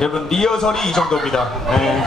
여러분 리허설이 이 정도입니다. 네.